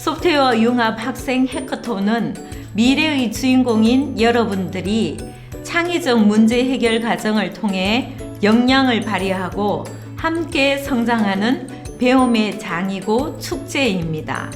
소프트웨어 융합 학생 해커톤은 미래의 주인공인 여러분들이 창의적 문제 해결 과정을 통해 역량을 발휘하고 함께 성장하는 배움의 장이고 축제입니다.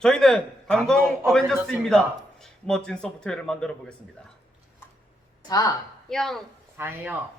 저희는 강동 어벤져스입니다. 멋진 소프트웨어를 만들어 보겠습니다. 자, 영 사예요.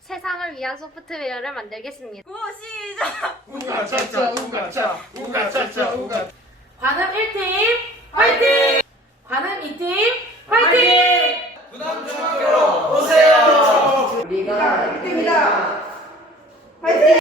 세상을 위한 소프트웨어를 만들겠습니다. 우가 차차 우가 차 우가 차차 우가 관음 1팀 화이팅! 관음 2팀 화이팅!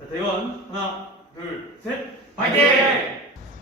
대원 하나 둘셋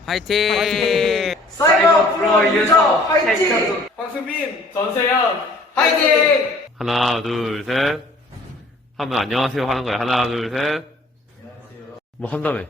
화이팅! 사이버 프로 유저 화이팅! 황수빈 전세현 하나, 둘, 셋. 하면 안녕하세요 하는 거야. 하나, 둘, 셋. 뭐 한다며?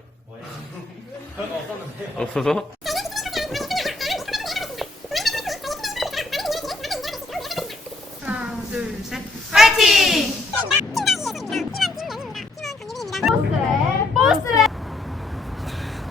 없어서?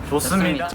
좋습니다.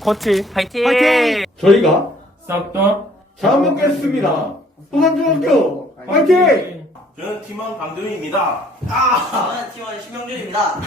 코치 화이팅! 저희가 싹다 잡아먹겠습니다. 부산중학교 화이팅! 저는 팀원 강동입니다. 저는 팀원 심영준입니다.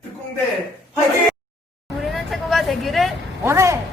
특공대 우리는 최고가 되기를 원해!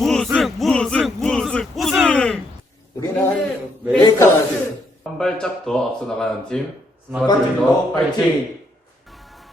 우승 우승 우승 우승 우리는 메이커즈 한 발짝 더 앞서 나가는 팀 스마트팀도 파이팅!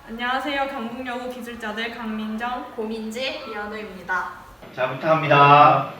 안녕하세요. 경북여고 기술자들 강민정, 고민지 이현우입니다. 자 부탁합니다.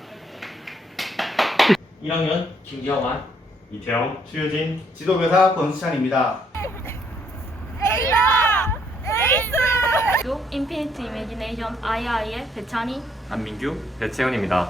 1학년 김기영환, 이태영 수유진 지도교사 권수찬입니다. 인피니트 이미지네이션 II의 배찬이 안민규, 배채훈입니다.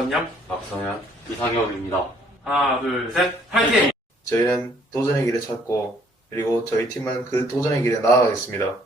권영, 박성현, 이상혁입니다. 하나, 둘, 셋. 화이팅! 저희는 도전의 길을 찾고 그리고 저희 팀은 그 도전의 길에 나아가겠습니다.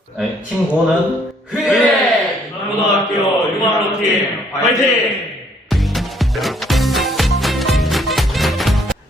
팀 고는 고등학교 6학년 팀 화이팅!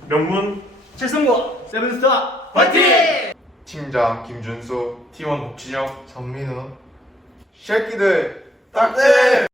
명문 최승과 세븐스타 화이팅! 팀장 김준수, 팀원 복진영, 전민우 쉐끼들 딱지!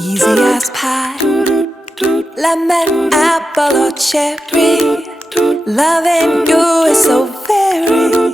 Easy as pie. Lemon, apple, or cherry. Loving you is so very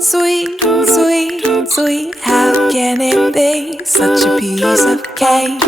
sweet, sweet, sweet. How can it be such a piece of cake?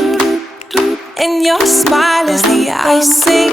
And your smile is the icing.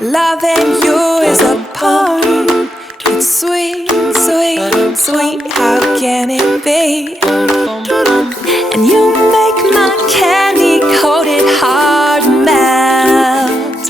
Loving you is a party. It's sweet, sweet, sweet. How can it be? And you make my candy coated heart melt.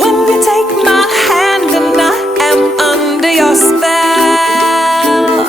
When you take my hand and I am under your spell.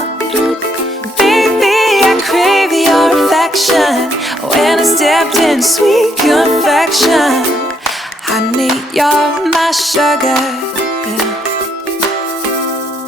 Baby, I crave your affection. When I stepped in sweet confection. Honey, you're my sugar.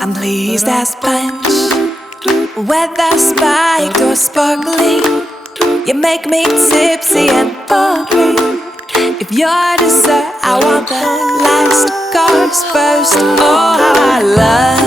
I'm pleased as punch. Whether spiked or sparkling, you make me tipsy and bubbly. If you're dessert, I want the last course first. Oh, how I love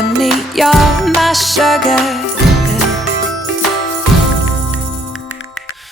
honey, you're my sugar.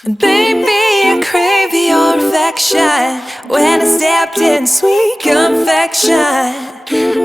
Baby, I crave your affection when I stepped in sweet confection.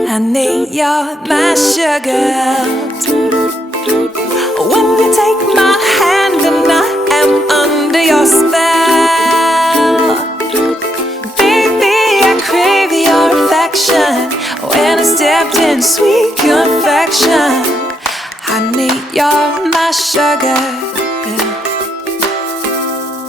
Honey, you're my sugar. When you take my hand and I am under your spell. Baby, I crave your affection when I stepped in sweet confection. Honey, you're my sugar.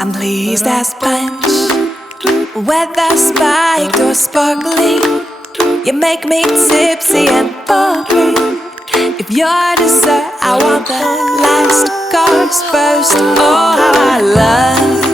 I'm pleased as punch, whether spiked or sparkling. You make me tipsy and bubbly. If you're dessert, I want the last course first. Oh, how I love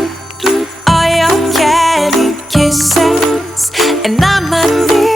all your candy kisses, and I'm addicted.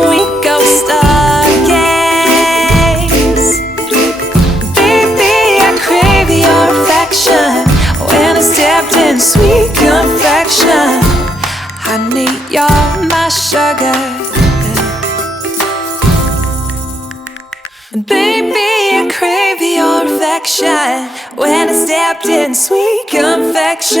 Baby, I crave your affection. When I stepped in sweet confection,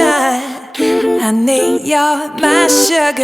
I need your my sugar.